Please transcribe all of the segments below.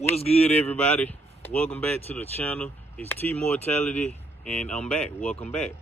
What's good, everybody? Welcome back to the channel. It's T Mortality, and I'm back. Welcome back.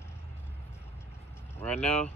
Right now,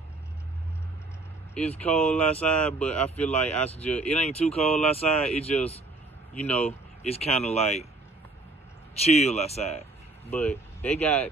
it's cold outside, but I feel like I just, it ain't too cold outside. It just, you know, it's kind of like chill outside. But they got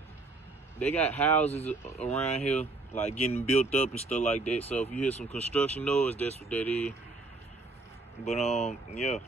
they got houses around here like getting built up and stuff like that. So if you hear some construction noise, that's what that is. But um, yeah.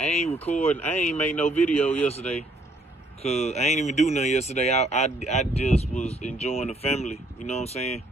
I ain't recording. I ain't make no video yesterday, cause I ain't even do nothing yesterday. I, I I just was enjoying the family. You know what I'm saying?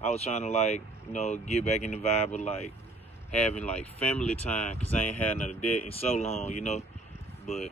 I was trying to like you know get back in the vibe of like having like family time, cause I ain't had none of that in so long. You know, but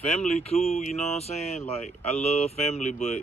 family cool. You know what I'm saying? Like I love family, but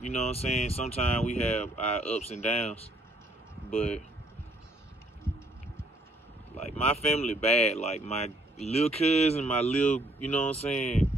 you know what I'm saying. Sometimes we have our ups and downs, but like my family bad. Like my little cousin, my little, you know what I'm saying?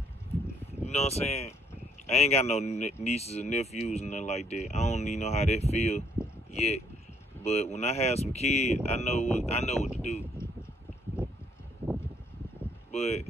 You know what I'm saying? I ain't got no nieces and nephews and nothing like that. I don't even know how that feel yet. But when I have some kids, I know what I know what to do. But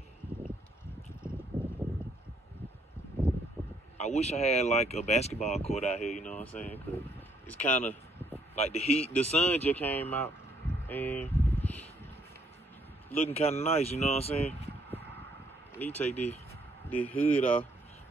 I wish I had like a basketball court out here. You know what I'm saying? Cause it's kind of like the heat. The sun just came out, and looking kind of nice, you know what I'm saying? I need to take the, the hood off,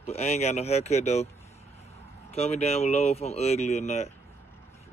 but I ain't got no haircut though. Comment down below if I'm ugly or not.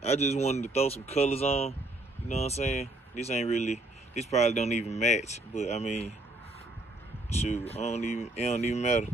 I just wanted to throw some colors on, you know what I'm saying? This ain't really, this probably don't even match, but I mean, shoot, I don't even, it don't even matter.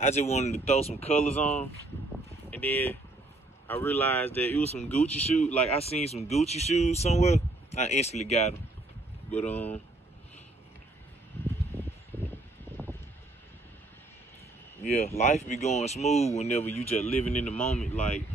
I just wanted to throw some colors on, and then I realized that it was some Gucci shoes. Like I seen some Gucci shoes somewhere. I instantly got them. But um Yeah, life be going smooth whenever you just living in the moment, like,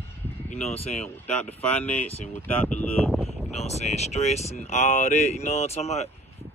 you know what I'm saying, without the finance and without the little, you know what I'm saying, stress and all that, you know what I'm talking about?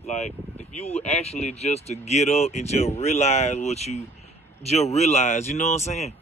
Like, if you actually just to get up and just realize what you just realize, you know what I'm saying?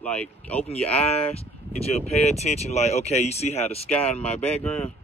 Like, open your eyes and just pay attention, like, okay, you see how the sky in my background?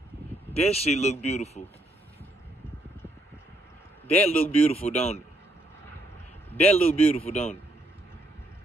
That shit look beautiful. That look beautiful, don't it? That look beautiful, don't it?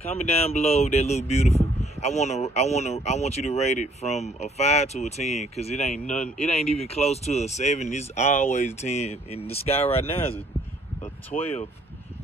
Comment down below that look beautiful. I wanna I wanna I want you to rate it from a five to a ten, cause it ain't none it ain't even close to a seven. It's always a ten. And the sky right now is a, a twelve.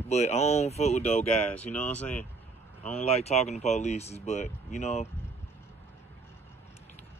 But I don't fuck with those guys, you know what I'm saying? I don't like talking to police, but you know,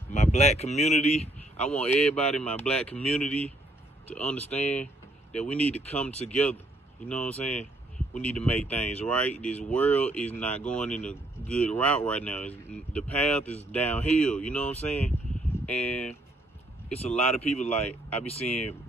my black community I want everybody in my black community to understand that we need to come together. You know what I'm saying? We need to make things right. This world is not going in a good route right now. the path is downhill. You know what I'm saying? And it's a lot of people like I be seeing.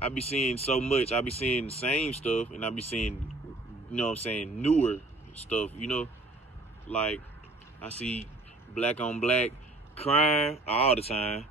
I be seeing so much. I be seeing the same stuff, and I be seeing, you know what I'm saying, newer stuff. You know, like I see black on black crime all the time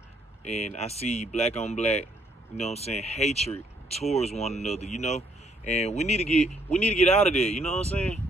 and I see black on black, you know what I'm saying, hatred towards one another, you know? And we need to get we need to get out of there, you know what I'm saying?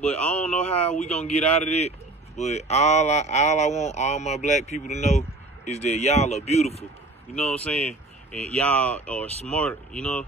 But I don't know how we gonna get out of it. But all I all I want all my black people to know is that y'all are beautiful. You know what I'm saying? And y'all are smart, you know?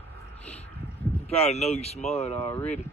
You probably know you smart already.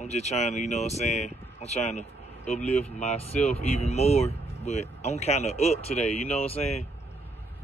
I'm just trying to, you know what I'm saying? I'm trying to uplift myself even more but I'm kind of up today, you know what I'm saying?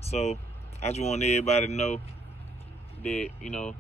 So I just want everybody to know that, you know,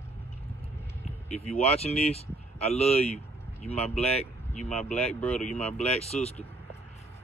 if you watching this, I love you. You my black, you my black brother, you my black sister.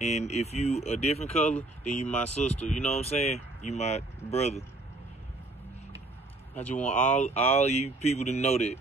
And if you a different color, then you my sister. You know what I'm saying? You my brother. I just want all all you people to know that.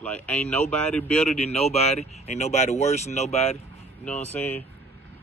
Like ain't nobody better than nobody. Ain't nobody worse than nobody. You know what I'm saying?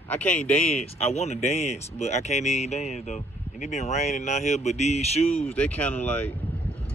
I can't dance. I want to dance, but I can't even dance though. And it been raining out here, but these shoes, they kind of like,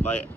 like,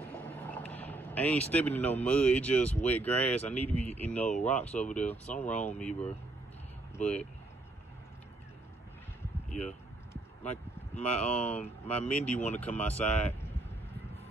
I ain't stepping in no mud. It just wet grass. I need to be in no rocks over there. Something wrong with me, bro. But yeah, my my um my Mindy want to come outside.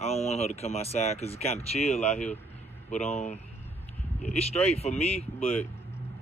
I don't want her to come outside because it's kind of chill out here. But um, yeah, it's straight for me. But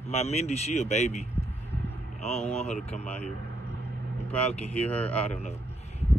my Mindy, she a baby. I don't want her to come out here. You probably can hear her. I don't know.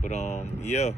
But um, yeah.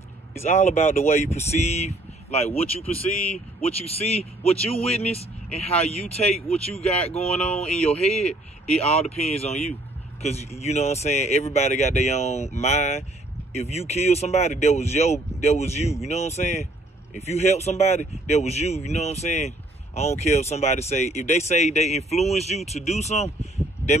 It's all about the way you perceive, like what you perceive, what you see, what you witness, and how you take what you got going on in your head. It all depends on you. Cause you know what I'm saying, everybody got their own mind. If you kill somebody, that was yo, that was you. You know what I'm saying? If you help somebody, that was you. You know what I'm saying? I don't care if somebody say if they say they influence you to do something, that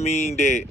mean that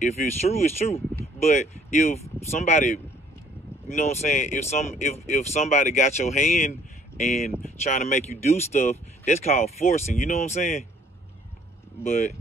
if it's true, it's true. But if somebody, you know what I'm saying, if some if if somebody got your hand and trying to make you do stuff, that's called forcing. You know what I'm saying? But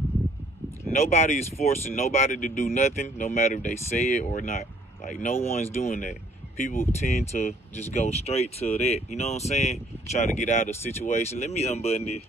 nobody is forcing nobody to do nothing, no matter if they say it or not. Like no one's doing that. People tend to just go straight to that. You know what I'm saying? Try to get out of the situation. Let me unbutton it.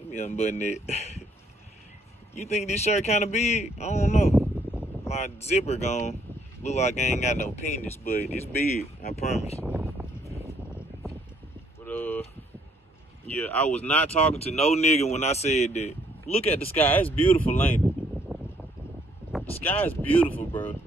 Let me unbutton it. you think this shirt kind of big? I don't know. My zipper gone. Look like I ain't got no penis, but it's big. I promise. But uh, yeah, I was not talking to no nigga when I said that. Look at the sky. It's beautiful, ain't it? The sky is beautiful, bro.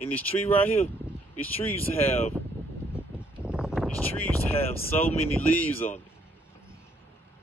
And this tree right here, this trees have, this tree used to have so many leaves on it.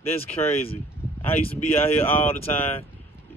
That's crazy. I used to be out here all the time.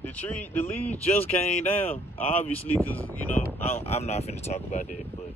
The tree, the leaves just came down, obviously, because, you know, I, am not finna talk about that, but,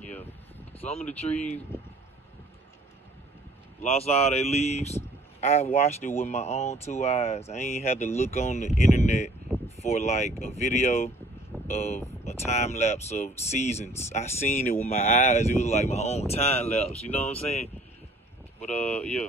yeah. Some of the trees lost all their leaves I watched it with my own two eyes. I ain't had to look on the internet for like a video of a time lapse of seasons. I seen it with my eyes. It was like my own time lapse. You know what I'm saying? But uh, yeah.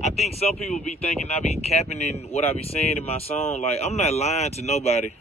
I think some people be thinking I be capping in what I be saying in my song. Like I'm not lying to nobody.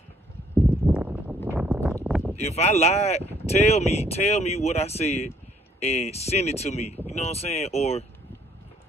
If I lied, tell me, tell me what I said and send it to me. You know what I'm saying? Or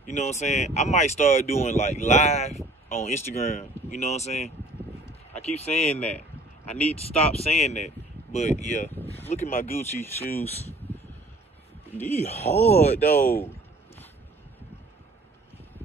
you know what I'm saying? I might start doing like live on Instagram. You know what I'm saying? I keep saying that. I need to stop saying that. But yeah, look at my Gucci shoes. These hard though.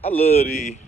I love these.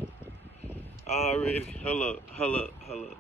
Already. Hello, hello, hello.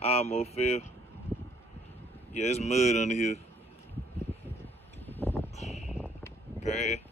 I'm a feel. Yeah, it's mud under here. Okay.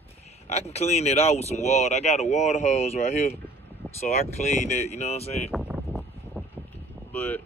I can clean it out with some water. I got a water hose right here. So I clean it, you know what I'm saying? But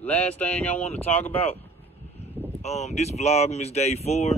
last thing I want to talk about, um, this vlog is day four.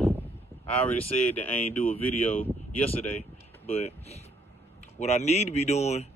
I already said that I ain't do a video yesterday, but what I need to be doing,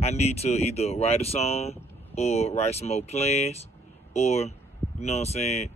I need to either write a song or write some more plans or, you know what I'm saying,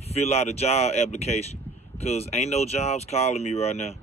fill out a job application. Cause ain't no jobs calling me right now.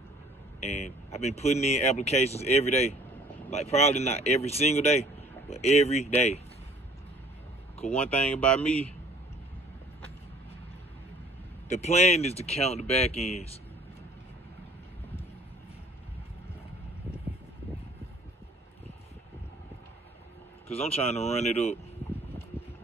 And I've been putting in applications every day. Like probably not every single day, but every day. Cause one thing about me, the plan is to count the back ends. Cause I'm trying to run it up.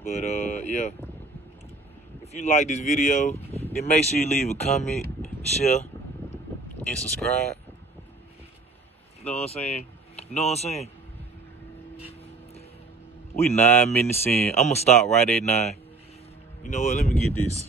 But uh yeah. If you like this video, then make sure you leave a comment, share, and subscribe know what I'm saying? know what I'm saying? We nine minutes in. I'm gonna stop right at nine. You know what? Let me get this.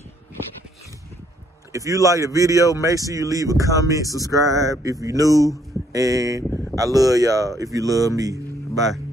If you like the video, make sure you leave a comment, subscribe if you new, and I love y'all if you love me. Bye.